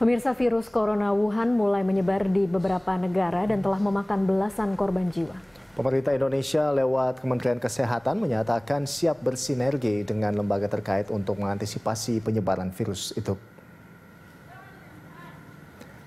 Pemirsa virus corona Wuhan mulai menyebar di beberapa negara dan telah memakan belasan korban jiwa. Pemerintah Indonesia lewat Kementerian Kesehatan menyatakan siap bersinergi dengan lembaga terkait untuk mengantisipasi penyebaran virus itu.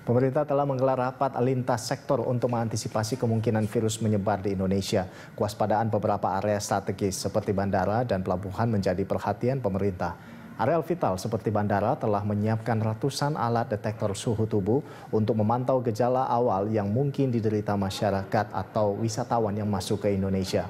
Pemerintah telah menggelar rapat lintas sektor untuk mengantisipasi kemungkinan virus menyebar di Indonesia. Kewaspadaan beberapa area strategis seperti bandara dan pelabuhan menjadi perhatian pemerintah. Areal vital seperti bandara telah menyiapkan ratusan alat detektor suhu tubuh untuk memantau gejala awal yang mungkin diderita masyarakat atau wisatawan yang masuk ke Indonesia.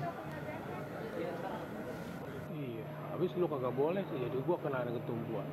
Iya, habis lu kagak boleh sih, jadi gua kena ketumbuhan.